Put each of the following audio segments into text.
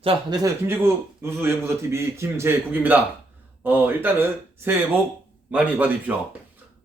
자, 안녕하세요. 김지구 누수 연구소 TV 김재국입니다. 어, 일단은 새해 복 많이 받으십시오.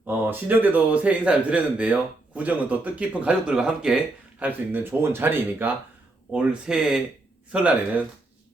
어, 신정대도 새해 인사를 드렸는데요. 구정은 또 뜻깊은 가족들과 함께 할 수 있는 좋은 자리이니까 올 새해 설날에는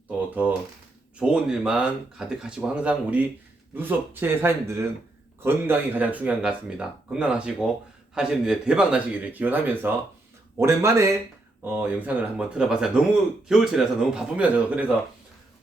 또 더 좋은 일만 가득하시고 항상 우리 누수업체 사장님들은 건강이 가장 중요한 것 같습니다. 건강하시고 하시는 일에 대박 나시기를 기원하면서 오랜만에 어, 영상을 한번 틀어봤어요. 너무 겨울철이라서 너무 바쁩니다. 저도 그래서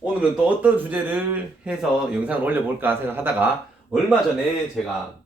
오늘은 또 어떤 주제를 해서 영상을 올려볼까 생각하다가 얼마 전에 제가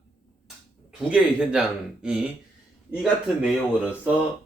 두 개의 현장이 이 같은 내용으로서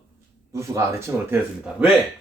누수가 대칭으로 되었습니다. 왜?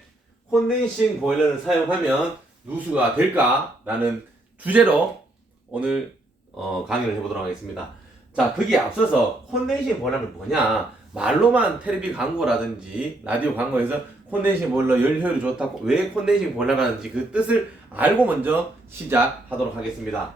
콘덴싱 보일러를 사용하면 누수가 될까 라는 주제로 오늘 어, 강의를 해보도록 하겠습니다. 자, 거기에 앞서서 콘덴싱 보일러는 뭐냐? 말로만 텔레비 광고라든지 라디오 광고에서 콘덴싱 보일러 열 효율이 좋다고 왜 콘덴싱 보일러가 하는지 그 뜻을 알고 먼저 시작하도록 하겠습니다.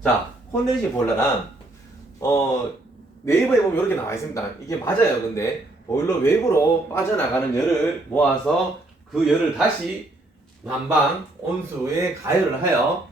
자, 콘덴싱 보일러란 어 네이버에 보면 이렇게 나와 있습니다. 이게 맞아요. 근데 보일러 외부로 빠져나가는 열을 모아서 그 열을 다시 난방 온수에 가열을 하여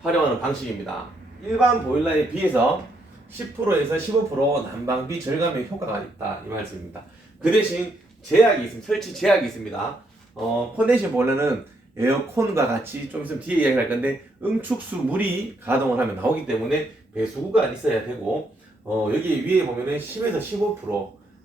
활용하는 방식입니다. 일반 보일러에 비해서 10%에서 15% 난방비 절감의 효과가 있다 이 말씀입니다. 그 대신 제약이 있습니다. 설치 제약이 있습니다. 어, 콘덴싱 보일러는 에어컨과 같이 좀 있으면 뒤에 이야기할 건데 응축수 물이 가동을 하면 나오기 때문에 배수구가 있어야 되고 어, 여기 위에 보면은 10에서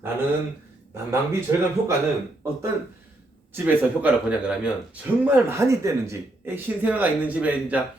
15%라는 난방비 절감 효과는 어떤 집에서 효과를 보냐 그러면 정말 많이 떼는 집, 신생아가 있는 집에 진짜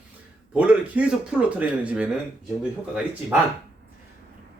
보일러를 계속 풀로 틀어야 되는 집에는 이 정도의 효과가 있지만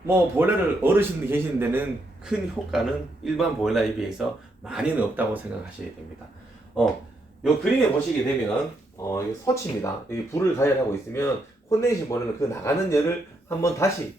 뭐 보일러를 어르신들 계시는 데는 큰 효과는 일반 보일러에 비해서 많이는 없다고 생각하셔야 됩니다. 어, 요 그림에 보시게 되면 어, 이 서치입니다. 여기 불을 가열하고 있으면 콘덴싱 보일러는 그 나가는 열을 한번 다시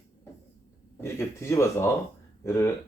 이렇게 뒤집어서 열을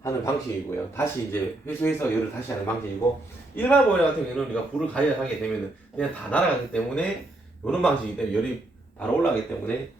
하는 방식이고요. 다시 이제 회수해서 열을 다시 하는 방식이고 일반 보일러 같은 경우는 우리가 불을 가열하게 되면 그냥 다 날아가기 때문에 이런 방식이기 때문에 열이 바로 올라가기 때문에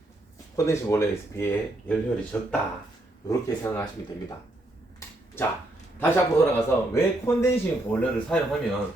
콘덴싱 보일러에 비해 열효율이 적다. 이렇게 생각하시면 됩니다. 자, 다시 앞으로 돌아가서 왜 콘덴싱 보일러를 사용하면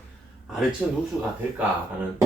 아래층 누수가 될까라는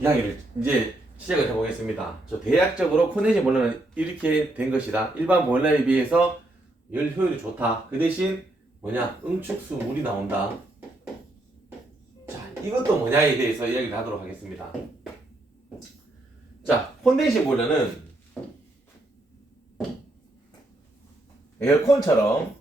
이야기를 이제 시작을 해보겠습니다. 저 대략적으로 콘덴싱 보일러는 이렇게 된 것이다. 일반 보일러에 비해서 열 효율이 좋다. 그 대신 뭐냐 응축수 물이 나온다. 자, 이것도 뭐냐에 대해서 이야기를 하도록 하겠습니다. 자, 콘덴싱 보일러는 에어컨처럼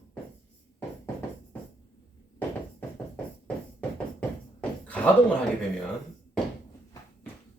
가동을 하게 되면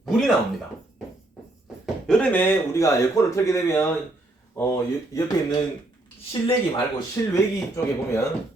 물이 나옵니다. 여름에 우리가 에어컨을 틀게 되면 어, 여- 옆에 있는 실내기 말고 실외기 쪽에 보면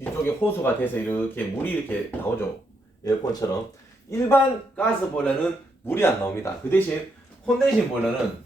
이쪽에 호수가 돼서 이렇게 물이 이렇게 나오죠. 에어컨처럼 일반 가스 보일러는 물이 안 나옵니다. 그 대신 콘덴싱 보일러는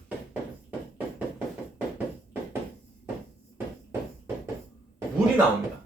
물이 나옵니다.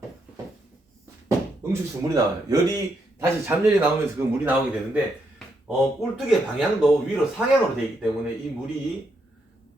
응축수 물이 나와요. 열이 다시 잠열이 나오면서 그 물이 나오게 되는데 어, 꿀뚝의 방향도 위로 상향으로 되어 있기 때문에 이 물이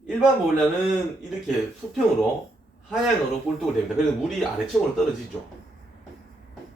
일반 보일러는 이렇게 수평으로 하향으로 꿀뚝을 됩니다. 그래서 물이 아래층으로 떨어지죠.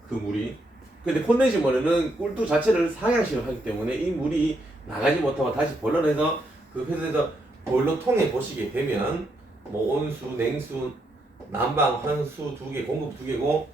그 물이. 근데 콘덴싱 보일러는 꿀뚝 자체를 상향식으로 하기 때문에 이 물이 나가지 못하고 다시 보일러를 해서 그 회사에서 보일러 통에 보시게 되면 뭐 온수, 냉수, 난방, 환수 두 개, 공급 두 개고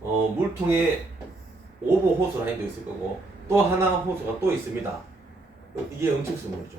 어, 물통에 오버 호스 라인도 있을 거고 또 하나 호스가 또 있습니다. 어, 이게 응축수 물이죠.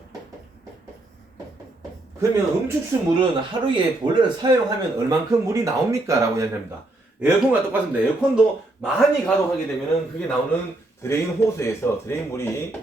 그러면 응축수 물은 하루에 보일러를 사용하면 얼만큼 물이 나옵니까? 라고 이야기합니다. 에어컨과 똑같습니다. 에어컨도 많이 가동하게 되면은 그게 나오는 드레인 호스에서 드레인 물이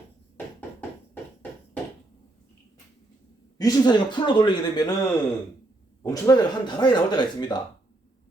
24시간 풀로 돌리게 되면은 엄청나게 한 다라이 나올 때가 있습니다.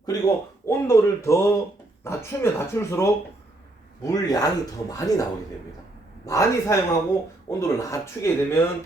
그리고 온도를 더 낮추면 낮출수록 물 양이 더 많이 나오게 됩니다. 많이 사용하고 온도를 낮추게 되면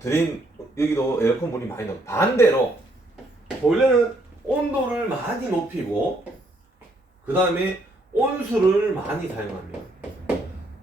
드레인 여기도 에어컨 물이 많이 나고 반대로 보일러는 온도를 많이 높이고 그 다음에 온수를 많이 사용하면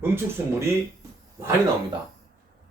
응축수 물이 많이 나옵니다.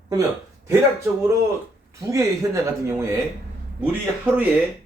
그러면 대략적으로 두 개의 현장 같은 경우에 물이 하루에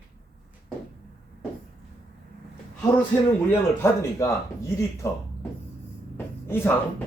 하루 새는 물량을 받으니까 2리터 이상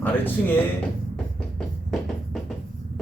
아래층에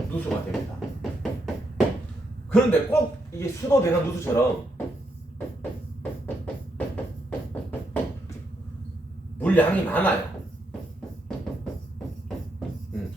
누수가 됩니다. 그런데 꼭 이게 수도 배관 누수처럼 물량이 많아요.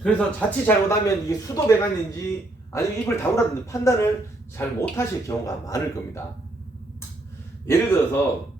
음, 그래서 자칫 잘못하면 이게 수도 배관인지 아니면 입을 다물었는지 판단을 잘 못하실 경우가 많을 겁니다. 예를 들어서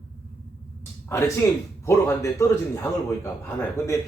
아래층에 보러 갔는데 떨어지는 양을 보니까 많아요. 근데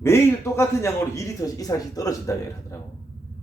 매일 똑같은 양으로 2리터 이상씩 떨어진다 얘기를 하더라고.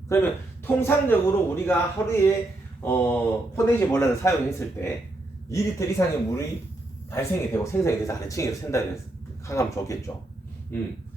그러면 통상적으로 우리가 하루에 어, 포네시 몰라를 사용했을 때 2리터 이상의 물이 발생이 되고 생성이 돼서 아래층에서 샌다 해서 하면 좋겠죠. 음.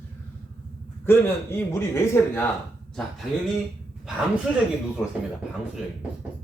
그러면 이 물이 왜 새느냐? 자, 당연히 방수적인 누수로 셉니다. 방수적인 누수.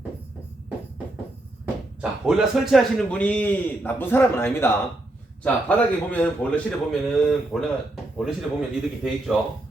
자, 보일러 설치하시는 분이 나쁜 사람은 아닙니다. 자, 바닥에 보면 보일러실에 보면은 보일러 보일러실에 보면 이렇게 돼 있죠.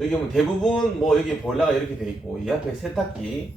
여기 보면 대부분 뭐 여기 보일러가 이렇게 돼 있고 이 앞에 세탁기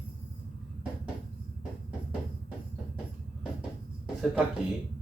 세탁기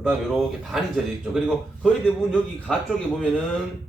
그 다음에 이렇게 반이 젖어 있죠. 그리고 거의 대부분 여기 가 쪽에 보면은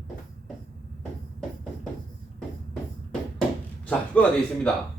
자 휴가가 되어 있습니다.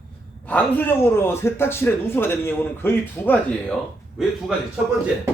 방수적으로 세탁실에 누수가 되는 경우는 거의 두 가지예요. 왜 두 가지? 첫 번째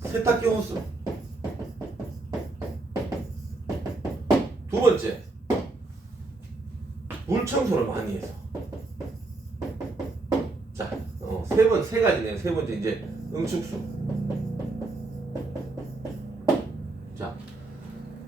세탁기 호수. 두 번째 물 청소를 많이 해서. 자, 어, 세 번, 세 가지네요. 세 번째 이제 응축수.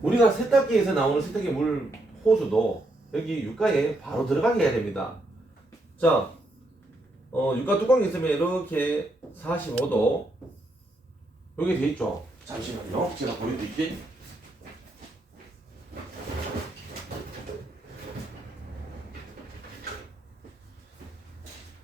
우리가 세탁기에서 나오는 세탁기 물 호수도 여기 육가에 바로 들어가게 해야 됩니다. 자, 어, 육가 뚜껑이 있으면 이렇게 45도 여기 돼 있죠. 잠시만요. 제가 보여드릴게.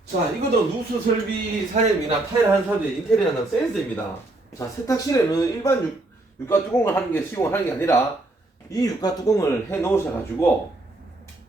자, 이것도 누수 설비 사용이나 타일 하는 사람들의 인테리어는 센스입니다. 자, 세탁실에는 일반 육, 육가 뚜껑을 하는 게 시공을 하는 게 아니라 이 육가 뚜껑을 해 놓으셔 가지고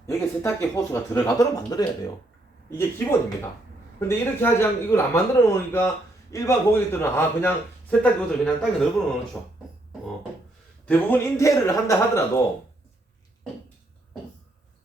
여기 세탁기 호수가 들어가도록 만들어야 돼요. 이게 기본입니다. 근데 이렇게 하지 않, 이걸 안 만들어 놓으니까 일반 고객들은 아, 그냥 세탁기 호수를 그냥 땅에 넓어 놓죠. 어. 대부분 인테리어를 한다 하더라도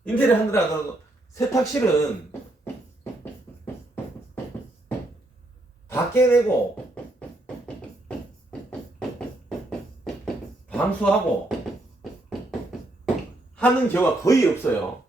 인테리어 하더라도 세탁실은 다 깨내고 방수하고 하는 경우가 거의 없어요.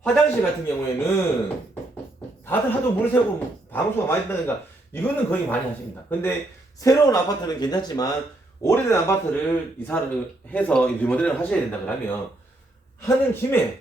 화장실 같은 경우에는 다들 하도 물 새고 방수가 많이 된다니까 이거는 거의 많이 하십니다. 근데 새로운 아파트는 괜찮지만 오래된 아파트를 이사를 해서 리모델링을 하셔야 된다 그러면 하는 김에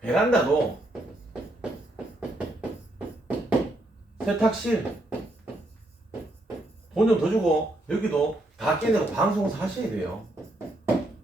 베란다도 세탁실 돈 좀 더 주고 여기도 다 깨내고 방송사 하셔야 돼요.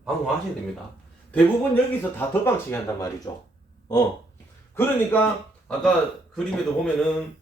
방송하셔야 됩니다. 대부분 여기서 다 덧방치기 한단 말이죠. 어. 그러니까 아까 그림에도 보면은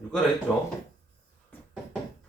육가라 했죠.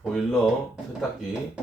보일러, 세탁기.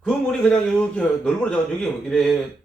그 물이 그냥 이렇게 널브러져 여기 이래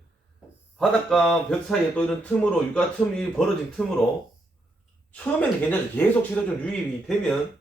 바닷가 벽 사이에 또 이런 틈으로 육가 틈이 벌어진 틈으로 처음에는 괜찮죠. 계속 지속적으로 유입이 되면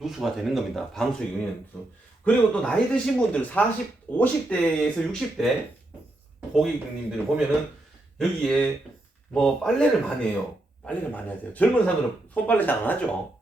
누수가 되는 겁니다. 방수기 누수. 그리고 또 나이 드신 분들 40, 50대에서 60대 고객님들을 보면은 여기에 뭐 빨래를 많이 해요. 빨래를 많이 하세요. 젊은 사람들은 손빨래 잘 안 하죠.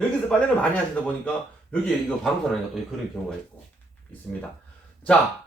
여기서 빨래를 많이 하시다 보니까 여기에 이거 방수하니까 또 그런 경우가 있고 있습니다. 자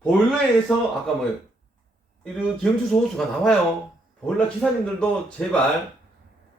보일러에서 아까 뭐 이런 경추 소 호수가 나와요. 보일러 기사님들도 제발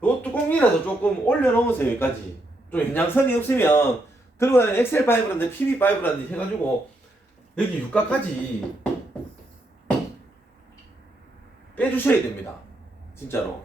요 뚜껑이라도 조금 올려놓으세요 여기까지. 좀 연장선이 없으면 다니는 엑셀 파이브라든지 PB 파이브라든지 해가지고 여기 육가까지 빼주셔야 됩니다. 진짜로.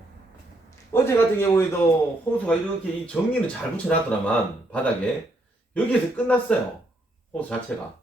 어제 같은 경우에도 호수가 이렇게 이 정리는 잘 붙여놨더라만 바닥에 여기에서 끝났어요. 호수 자체가.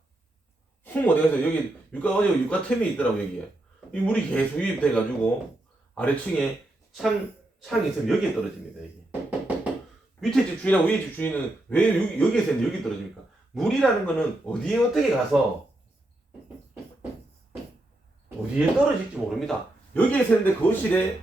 홈 어디 가서 여기 육가 어제 육가 틈이 있더라고 여기에. 이 물이 계속 유입돼가지고 아래층에 창 창이 있으면 여기에 떨어집니다. 여기. 밑에 집 주인하고 위에 집 주인은 왜 여기, 여기에서 있는데 여기 떨어집니까? 물이라는 거는 어디에 어떻게 가서 어디에 떨어질지 모릅니다. 여기에 새는데 거실에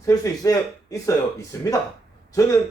셀 수 있어요? 있어요? 있습니다. 저는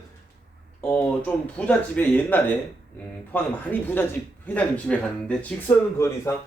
어, 좀 부잣집에 옛날에 음, 포항에 많이 부잣집 회장님 집에 갔는데 직선 거리상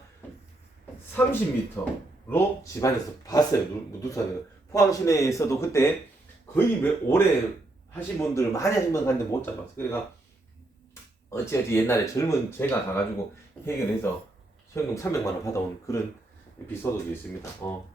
30m로 집안에서 봤어요. 누- 거. 포항 시내에서도 그때 거의 몇- 오래 하신 분들 많이 하신 분 갔는데 못 잡았어. 그러니까 어찌어찌 옛날에 젊은 제가 가가지고 해결해서 현금 300만 원 받아온 그런 에피소드도 있습니다. 어.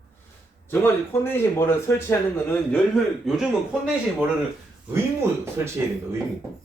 정말 이 콘덴싱 모를 설치하는 거는 열효 요즘은 콘덴싱 모럴을 의무 설치해야 된다. 의무.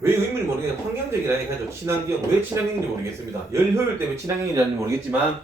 왜 의무를 모르겠냐 환경적이라니까 하죠. 친환경 왜 친환경인지 모르겠습니다. 열 효율 때문에 친환경이라는지 모르겠지만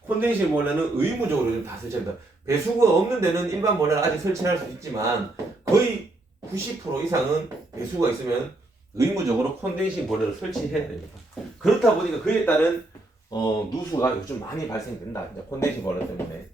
콘덴싱 모럴은 의무적으로 다 설치한다. 배수구가 없는 데는 일반 모럴을 아직 설치할 수 있지만 거의 90% 이상은 배수구가 있으면 의무적으로 콘덴싱 보일러를 설치해야 됩니다. 그렇다 보니까 그에 따른 어, 누수가 요즘 많이 발생된다. 이제 콘덴싱 보일러 때문에.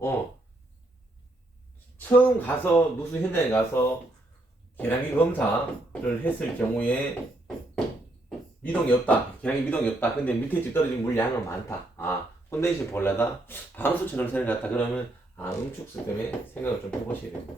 어, 처음 가서 누수 현장에 가서 계량기 검사를 했을 경우에 미동이 없다. 계량기 미동이 없다. 근데 밑에 집 떨어진 물 양은 많다. 아, 콘덴싱 보일러다. 방수처럼 같다. 그러면 아, 응축수 때문에 생각을 좀 해보셔야 됩니다.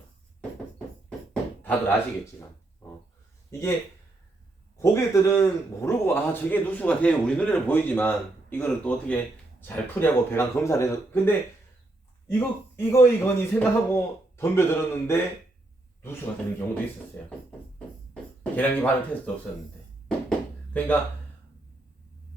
다들 아시겠지만 어. 이게 고객들은 모르고 아 저게 누수가 돼요 우리 눈에는 보이지만 이거를 또 어떻게 잘 풀이하고 배관 검사를 해서 근데 이거 이거 이거니 생각하고 덤벼들었는데 누수가 되는 경우도 있었어요 계량기 반응 테스트 없었는데 그러니까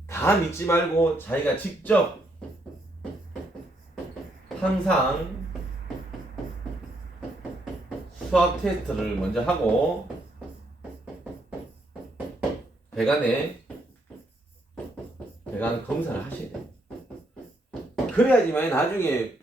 다 믿지 말고 자기가 직접 항상 수압 테스트를 먼저 하고 배관에 배관 검사를 하셔야 돼요. 그래야지만 나중에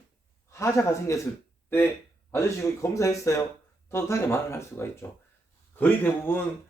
하자가 생겼을 때 아저씨 검사했어요. 떳떳하게 말을 할 수가 있죠. 거의 대부분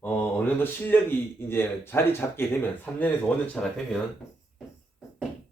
어, 어느 정도 실력이 이제 자리 잡게 되면 3년에서 5년 차가 되면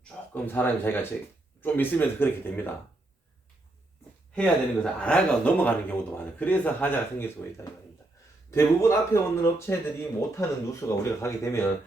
조금 사람이 자기가 제- 좀 있으면서 그렇게 됩니다. 해야 되는 것을 안 하고 넘어가는 경우도 많아요. 그래서 하자가 생길 수가 있다는 말입니다. 대부분 앞에 오는 업체들이 못하는 누수가 우리가 가게 되면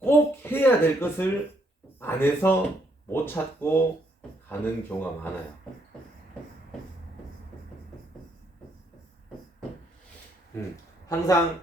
꼭 해야 될 것을 안 해서 못 찾고 가는 경우가 많아요. 음, 항상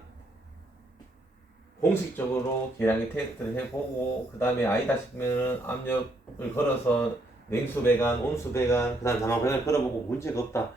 공식적으로 계량기 테스트를 해보고 그 다음에 아니다 싶으면 압력을 걸어서 냉수 배관, 온수 배관, 그 다음 자막 배관을 걸어보고 문제가 없다.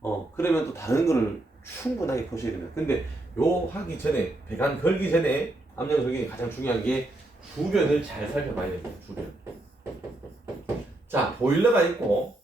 어 그러면 또 다른 거를 충분하게 보셔야 됩니다. 근데 요 하기 전에 배관 걸기 전에 압력 설계가 가장 중요한 게 주변을 잘 살펴봐야 됩니다. 주변. 자 보일러가 있고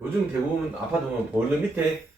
요즘 대부분 아파트 보면 보일러 밑에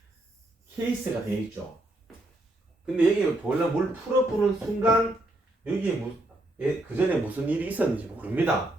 케이스가 되어 있죠. 근데 여기 보일러 물 풀어부는 순간 여기에 무, 예, 그 전에 무슨 일이 있었는지 모릅니다.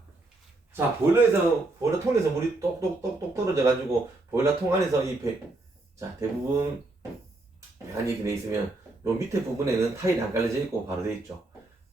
자 보일러에서 보일러 통에서 물이 똑똑똑똑 떨어져 가지고 보일러 통 안에서 이 배, 자 대부분 배관이 이렇게 돼 있으면 요 밑에 부분에는 타일이 안 깔려져 있고 바로 돼 있죠.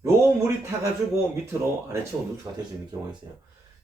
요 물이 타가지고 밑으로 아래층으로 누수가 될 수 있는 경우가 있어요.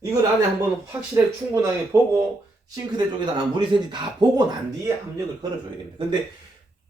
이걸 안에 한번 확실하게 충분하게 보고 싱크대 쪽에다 물이 새는지 다 보고 난 뒤에 압력을 걸어줘야 됩니다. 근데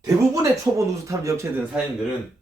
대부분의 초보 누수 탐지 업체들은 사장님들은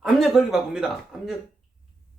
압력 걸기 바쁩니다. 압력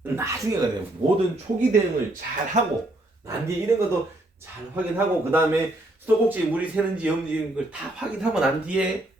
나중에가 돼요. 모든 초기 대응을 잘 하고 난 뒤에 이런 것도 잘 확인하고 그 다음에 수도꼭지에 물이 새는지 없는지 걸다 확인하고 난 뒤에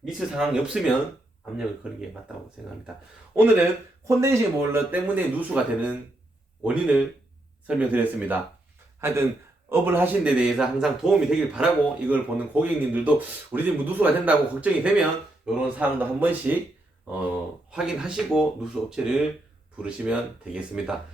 미스 상황이 없으면 압력을 걸는 게 맞다고 생각합니다. 오늘은 콘덴싱 보일러 때문에 누수가 되는 원인을 설명드렸습니다. 하여튼 업을 하신 데 대해서 항상 도움이 되길 바라고 이걸 보는 고객님들도 우리 집 누수가 된다고 걱정이 되면 이런 사항도 한 번씩 어, 확인하시고 누수 업체를 부르시면 되겠습니다.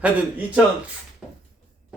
하여튼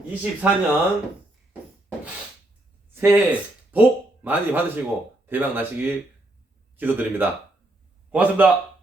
2024년 새해 복 많이 받으시고 대박 나시길 기도드립니다. 고맙습니다.